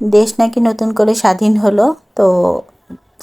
দেশ নাকি নতুন করে স্বাধীন হলো, তো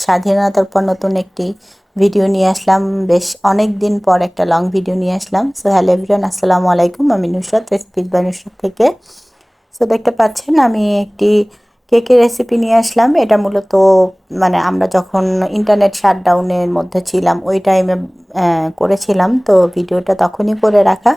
স্বাধীনতার পর নতুন একটি ভিডিও নিয়ে আসলাম। বেশ অনেক দিন পর একটা লং ভিডিও নিয়ে আসলাম। সো হ্যালো এভরিওয়ান আসসালামু আলাইকুম। আমি নুসরাত রেসিপিজ বাই নুসরাত থেকে। সো দেখতে পাচ্ছেন, আমি একটি কেকের রেসিপি নিয়ে আসলাম। এটা মূলত মানে আমরা যখন ইন্টারনেট শাটডাউনের মধ্যে ছিলাম, ওই টাইমে করেছিলাম। তো ভিডিওটা তখনই করে রাখা।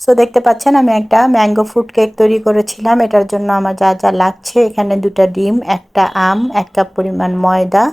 সো দেখতে পাচ্ছেন, আমি একটা ম্যাঙ্গো ফ্রুট কেক তৈরি করেছিলাম। এটার জন্য আমার যা যা লাগছে, এখানে দুটা ডিম, একটা আম, এক কাপ পরিমাণ ময়দা,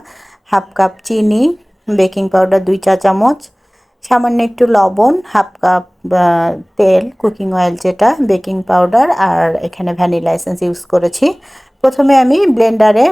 হাফ কাপ চিনি, বেকিং পাউডার, দুই চা চামচ, সামান্য একটু লবণ, হাফ কাপ তেল কুকিং অয়েল যেটা, বেকিং পাউডার আর এখানে ভ্যানিলা এসেন্স ইউজ করেছি। প্রথমে আমি ব্লেন্ডারে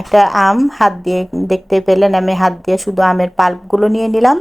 একটা আম হাত দিয়ে দেখতে পেলেন, আমি হাত দিয়ে শুধু আমের পাল্পগুলো নিয়ে নিলাম।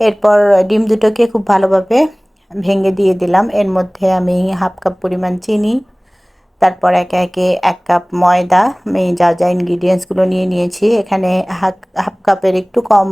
এরপর ডিম দুটোকে খুব ভালোভাবে ভেঙে দিয়ে দিলাম। এর মধ্যে আমি হাফ কাপ পরিমাণ চিনি, তারপর একে একে এক কাপ ময়দা, আমি যা যা ইনগ্রিডিয়েন্টসগুলো নিয়ে নিয়েছি। এখানে হাফ কাপের একটু কম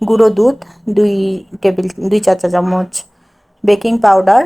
গুঁড়ো দুধ, দুই টেবিল, দুই চা চামচ বেকিং পাউডার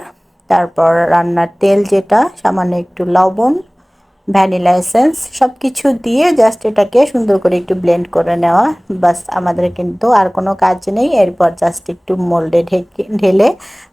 তারপর রান্নার তেল যেটা, সামান্য একটু লবণ ভ্যানিলা এসেন্স সব কিছু দিয়ে জাস্ট এটাকে সুন্দর করে একটু ব্লেন্ড করে নেওয়া। বাস আমাদের কিন্তু আর কোনো কাজ নেই, এরপর জাস্ট একটু মোল্ডে ঢেকে, ঢেলে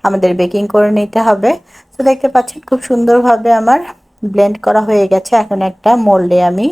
আমাদের বেকিং করে নিতে হবে। তো দেখতে পাচ্ছেন খুব সুন্দরভাবে আমার ব্লেন্ড করা হয়ে গেছে। এখন একটা মোল্ডে আমি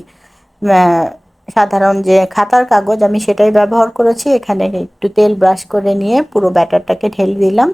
সাধারণ যে খাতার কাগজ আমি সেটাই ব্যবহার করেছি। এখানে একটু তেল ব্রাশ করে নিয়ে পুরো ব্যাটারটাকে ঢেলে দিলাম।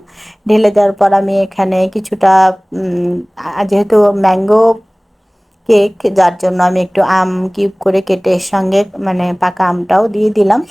ঢেলে দেওয়ার পর আমি এখানে কিছুটা যেহেতু ম্যাঙ্গো কেক যার জন্য আমি একটু আম কিউব করে কেটে এর সঙ্গে মানে পাকা আমটাও দিয়ে দিলাম।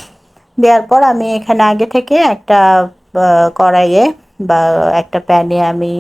দেওয়ার পর আমি এখানে আগে থেকে একটা কড়াইয়ে বা একটা প্যানে আমি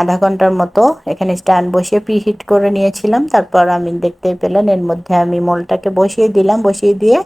আধা ঘণ্টার মতো এখানে স্ট্যান্ড বসিয়ে প্রিহিট করে নিয়েছিলাম। তারপর আমি দেখতে পেলেন এর মধ্যে আমি মোলটাকে বসিয়ে দিলাম। বসিয়ে দিয়ে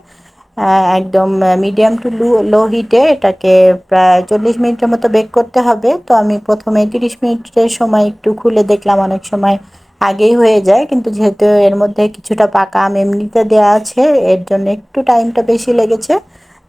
একদম মিডিয়াম টু লো লো হিটে এটাকে প্রায় চল্লিশ মিনিটের মতো বেক করতে হবে। তো আমি প্রথমে তিরিশ মিনিটের সময় একটু খুলে দেখলাম। অনেক সময় আগেই হয়ে যায়, কিন্তু যেহেতু এর মধ্যে কিছুটা পাকা আম এমনিতে দেওয়া আছে, এর জন্য একটু টাইমটা বেশি লেগেছে।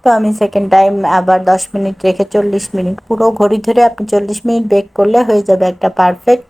তো আমি সেকেন্ড টাইম আবার দশ মিনিট রেখে চল্লিশ মিনিট, পুরো ঘড়ি ধরে আপনি চল্লিশ মিনিট বেক করলে হয়ে যাবে একটা পারফেক্ট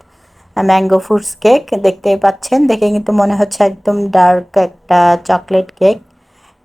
ম্যাঙ্গো ফ্রুটস কেক দেখতেই পাচ্ছেন, দেখে কিন্তু মনে হচ্ছে একদম ডার্ক একটা চকলেট কেক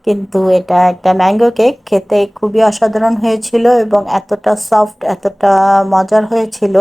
কিন্তু এটা একটা ম্যাঙ্গো কেক খেতে খুবই অসাধারণ হয়েছিল এবং এতটা সফট এতটা মজার হয়েছিল।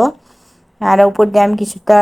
আর উপর দিয়ে আমি কিছুটা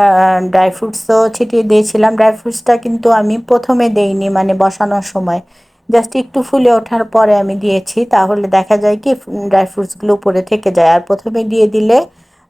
ড্রাই ফ্রুটসও ছিটিয়ে দিয়েছিলাম। ড্রাই ফ্রুটসটা কিন্তু আমি প্রথমে দেইনি মানে বসানোর সময়। জাস্ট একটু ফুলে ওঠার পরে আমি দিয়েছি, তাহলে দেখা যায় কি ড্রাই ফ্রুটসগুলো উপরে থেকে যায়। আর প্রথমে দিয়ে দিলে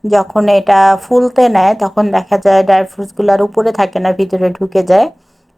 যখন এটা ফুলতে নেয়, তখন দেখা যায় ড্রাই ফ্রুটসগুলো আর উপরে থাকে না, ভিতরে ঢুকে যায়।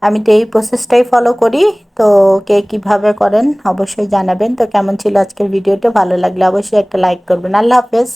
আমি তো এই প্রসেসটাই ফলো করি। তো কে কীভাবে করেন অবশ্যই জানাবেন। তো কেমন ছিল আজকের ভিডিওটা? ভালো লাগলে অবশ্যই একটা লাইক করবেন। আল্লাহ হাফেজ।